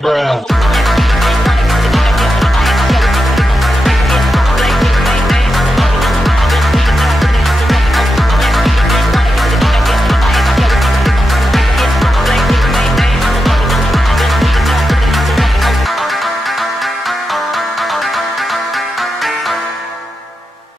Bruh.